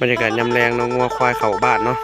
บรรยากาศยำแรงเนาะงัวควายเข่าบ้านเนาะ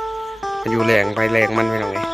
อยู่แรงไปแรงมันไปหน่อยนี่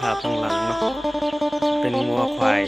ภาพข้างหลังเนาะเป็นงัวควาย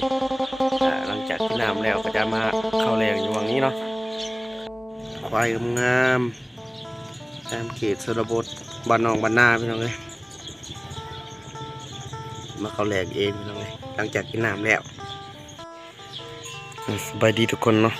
อ่าหลังจากที่น้ำแล้วก็จะมาเข้าแรงอยู่วังนี้เนาะควายงามๆตามเขตสระบทบ้านนองบ้านนาพี่น้องเลยมาเข้าแรงเองพี่น้องเลยหลังจากที่น้ำแล้วอืมสบายดีทุกคนเนาะ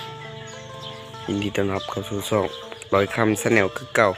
ยินดีต้อนรับเข้าสู่ช่องร้อยคำสแนลคือเก่า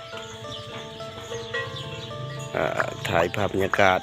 อ่าถ่ายภาพบรรยากาศ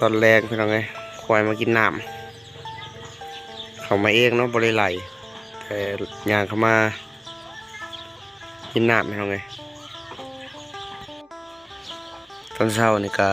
ตอนแรกพี่น้องไงควายมากินน้ำเขามาเองเนาะบริไหลแต่ยางเขามากินน้ำพี่น้องไงตอนเช้านี่ก็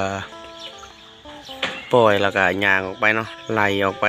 ปล่อยแล้วก็ยางออกไปเนาะไหลออกไป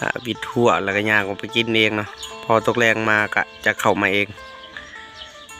หาวิดทั่วแล้วก็ยางออกไปกินเองเนาะพอตกแรงมาก็จะเข้ามาเอง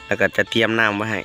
แล้วก็จะเตรียมน้ำไว้ให้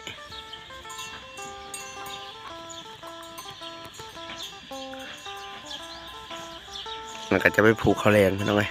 แล้วก็จะไปผูกเขาแรงพี่น้องไง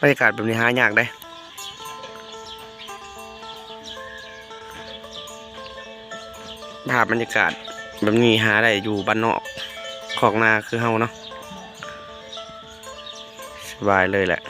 บรรยากาศแบบนี้หายากได้ภาพบรรยากาศแบบนี้หาได้อยู่บ้านนอกขอกนาคือเฮาเนาะ สบายเลยแหละ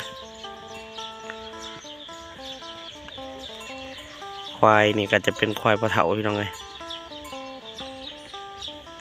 ควายนี่ก็จะเป็นควายปลาเถาพี่น้องเลย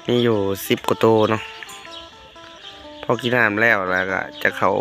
มีอยู่สิบกว่าตัวเนาะพอกินน้ำแล้วแล้วก็จะเขา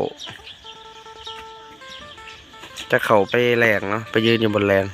จะเขาไปแรงเนาะไปยืนอยู่บนแรง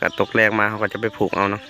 ก็ตกแรงมาเขาก็จะไปผูกเอาเนาะ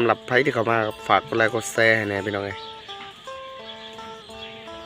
ำหรับไพ่ที่เขามาฝากกดไลค์กดแชร์ให้แน่พี่น้องเลย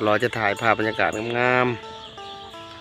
รอจะถ่ายภาพบรรยากาศงาม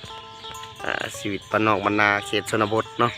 ๆอาชีวิตปนนอกบรรนาเขตชนบทเนาะ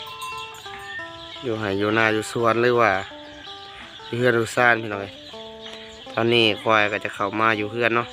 อยู่ไหอยู่นาอยู่สวนหรือว่าอยู่เฮือนอยู่ซ่านพี่น้อยตอนนี้ควายก็จะเข้ามาอยู่เฮือนเนาะ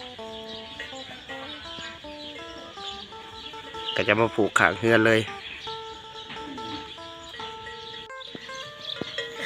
ก็จะมาผูกขางเฮือนเลย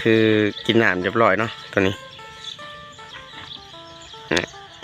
คือกินหน้ำเรียบร้อยเนาะตัวนี้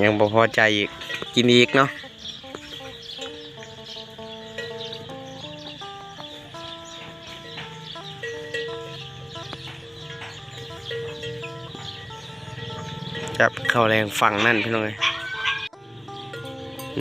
ยังพอใจอีกกินอีกเนาะจับเข้าแรงฝั่งนั่นพี่น้องเอ้ย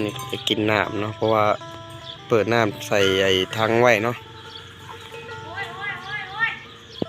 นี่จะกินน้ำเนาะเพราะว่าเปิดน้ำใส่ไอ้ทังไว้เนาะ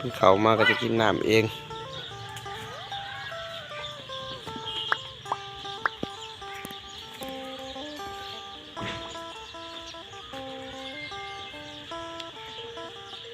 เพิ่งเขามาก็จะกินน้ำเอง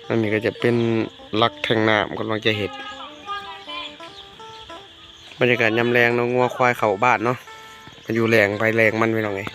อันนี้ก็จะเป็นลักแทงน้ำกำลังจะเห็ดบรรยากาศยำแรงเนาะงัวควายเขาบ้านเนาะมาอยู่แรงไปแรงมันไปหน่อย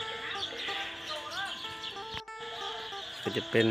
ก็จะเป็น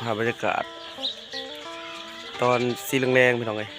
ภาพบรรยากาศ ตอนสีแรงๆพี่น้องเลย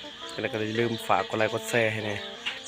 แล้วก็อย่าลืมฝากกดไลค์กดแชร์ให้แน่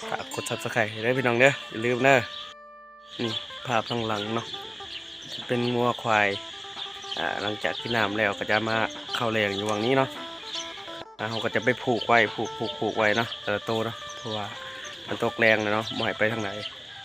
ฝากกดซับสไครต์ให้ได้พี่น้องเด้ออย่าลืมเด้อนี่ภาพข้างหลังเนาะเป็นงัวควายอ่าหลังจากที่น้ำแล้วก็จะมาเข้าแรงอยู่วังนี้เนาะอ่าเขาก็จะไปผูกไว้ผูกผูกผูกไว้เนาะแต่ละตัวเนาะเพราะว่ามันตกแรงเลยเนาะบ่ไปทางไหน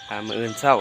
อ่ามืออื่นเศร้า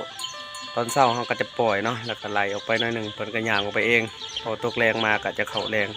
ตอนเศร้าเขาก็จะปล่อยเนาะแล้วก็ไหลออกไปหน่อยหนึ่งเพิ่นก็ย่างออกไปเองพอตกแรงมาก็จะเข้าแรง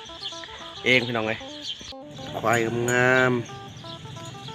เองพี่น้องเลย ควายงาม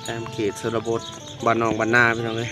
ตามเขตสระบทบ้านนองบ้านนาพี่น้องเลย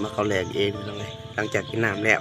มาเขาแรงเองพี่น้องเลยหลังจากกินน้ำแล้ว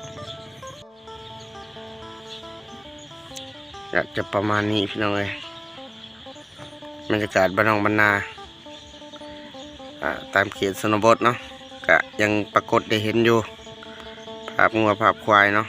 อยากจะประมาณนี้พี่น้องเลยบรรยากาศบ้านนองบ้านนาอ่าตามเขตสนบทเนาะก็ยังปรากฏได้เห็นอยู่ ภาพงัวภาพควายเนาะ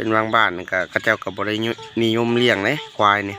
เป็นบางบ้านก็กระเจ้ากับบรินิยมเลี้ยงเลยควายเนี่ย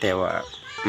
แต่ว่า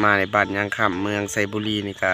มาในบ้านยางคำเมืองไซบุรีนี่ก็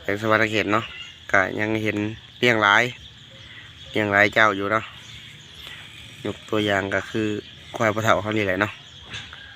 แขวงสวรรณเขตเนาะก็ยังเห็นเลี้ยงหลายเลี้ยงหลายเจ้าอยู่เนาะยกตัวอย่างก็คือควายปลาเถาเขานี่แหละเนาะ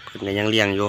เพิ่นก็ยังเลี้ยงอยู่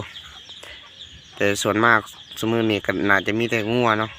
แต่ส่วนมากสมือนี้ก็น่าจะมีแต่งัวเนาะ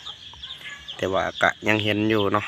แต่ว่าก็ยังเห็นอยู่เนาะ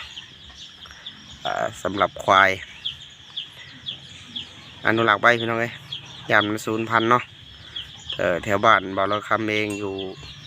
อ่าสำหรับควาย อนุรักษ์ไว้พี่น้องเอ้ยยามศูนย์พันเนาะเออแถวบ้านบ่าวเราคำเองอยู่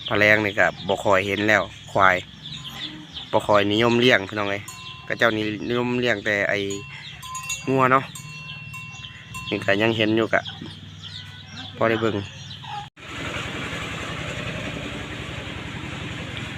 พะแรงนี่ก็บ่คอยเห็นแล้ว ควายปบ่คอยนิยมเลี้ยงพี่น้องเอ้ยก็เจ้านี่นิยมเลี้ยงแต่ไอ้งัวเนาะนี่ก็ยังเห็นอยู่กะพอได้เบิ่ง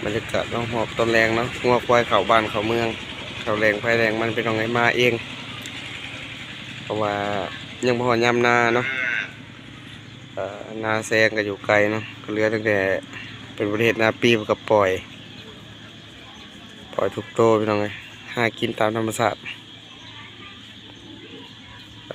บรรยากาศน้องหอบต้นแรงเนาะงัวควายเขาบ้านเขาเมือง เขาแรงไฟแรงมันเป็นองไงมาเอง เพราะว่า ยังพอยำนาเนาะนาแซงก็อยู่ไกลเนาะก็เลือตั้งแต่เป็นประเทศนาปีกับปล่อย ปล่อยทุกโตพี่น้องเลยหากินตามธรรมชาติ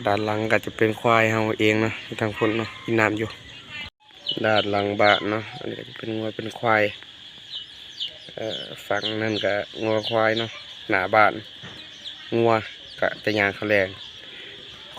ด้านหลังก็จะเป็นควายเฮาเองเนาะทางคนเนาะกินน้ำอยู่ ด้านหลังบ้านเนาะอันนี้ก็เป็นงัวเป็นควายเอ่อฝั่งนั่นก็งัวควายเนาะหน้าบ้านงัวกะจะยางเขาแรง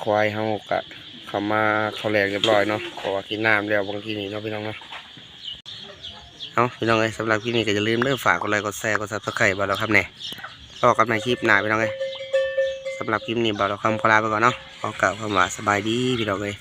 ควายเฮากะเขามาเขาแรงเรียบร้อยเนาะเพราะว่ากินน้ำแล้วบางทีนี่เนาะพี่น้องเนาะเอาพี่น้องเอ้ยสำหรับคลิปนี้ก็อย่าลืมเลื่อฝากกดไลค์กดแชร์กดซับสไครต์บ่าวเราครับเนี่ยต่อกันในคลิปหน้าพี่น้องเอ้ยสำหรับคลิปนี้บ่าวเราคำขอลาไปก่อนเนาะขอกล่าวคำว่าสบายดีพี่น้องเอ้ย